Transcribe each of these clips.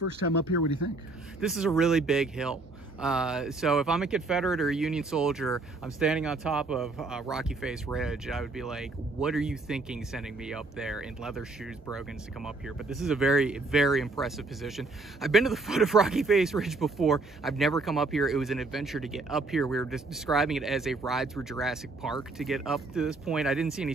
First time up here, what do you think? This is a really big hill. Uh, so if I'm a Confederate or a Union soldier, I'm standing on top of uh, Rocky Face Ridge, I would be like, what are you thinking sending me up there in leather shoes, brogans to come up here? But this is a very, very impressive position. I've been to the foot of Rocky Face Ridge before. I've never come up here. It was an adventure to get up here. We were just describing it as a ride through Jurassic Park to get up to this point. I didn't see any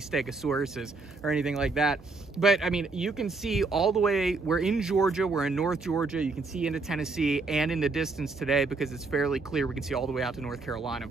stegosauruses or anything like that. But I mean, you can see all the way, we're in Georgia, we're in North Georgia. You can see into Tennessee and in the distance today because it's fairly clear. We can see all the way out to North Carolina.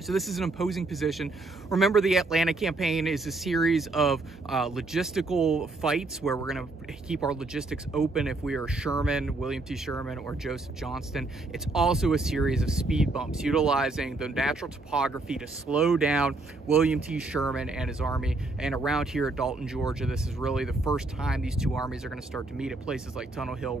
So this is an imposing position. Remember the Atlanta campaign is a series of uh, logistical fights where we're gonna keep our logistics open if we are Sherman, William T. Sherman, or Joseph Johnston. It's also a series of speed bumps utilizing the natural topography to slow down William T. Sherman and his army. And around here at Dalton, Georgia, this is really the first time these two armies are gonna start to meet at places like Tunnel Hill,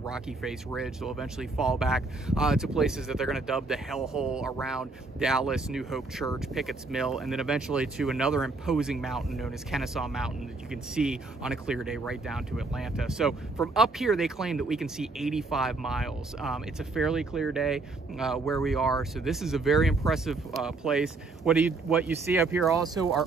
Rocky Face Ridge. They'll eventually fall back uh, to places that they're gonna dub the hellhole around Dallas, New Hope, Church, Pickett's Mill, and then eventually to another imposing mountain known as Kennesaw Mountain that you can see on a clear day right down to Atlanta. So from up here, they claim that we can see 85 miles. Um, it's a fairly clear day uh, where we are. So this is a very impressive uh, place. What, you, what you see up here also are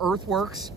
earthworks.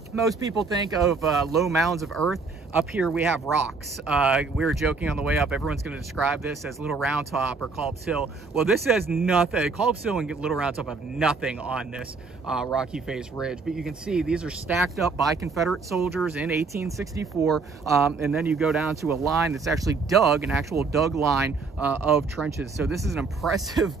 Most people think of uh, low mounds of earth. Up here we have rocks. Uh, we were joking on the way up, everyone's gonna describe this as Little Round Top or Culp's Hill. Well, this has nothing, Culp's Hill and Little Round Top have nothing on this uh, Rocky Face Ridge. But you can see these are stacked up by Confederate soldiers in 1864. Um, and then you go down to a line that's actually dug, an actual dug line uh, of trenches. So this is an impressive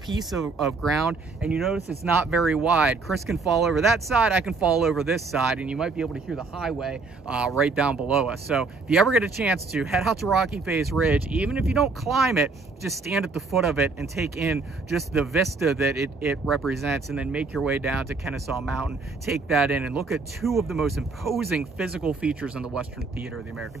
piece of, of ground. And you notice it's not very wide. Chris can fall over that side, I can fall over this side, and you might be able to hear the highway uh, right down below us. If you ever get a chance to, head out to Rocky Face Ridge. Even if you don't climb it, just stand at the foot of it and take in just the vista that it, it represents and then make your way down to Kennesaw Mountain. Take that in and look at two of the most imposing physical features in the Western theater of the American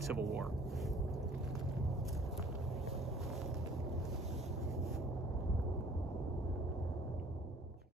Civil War.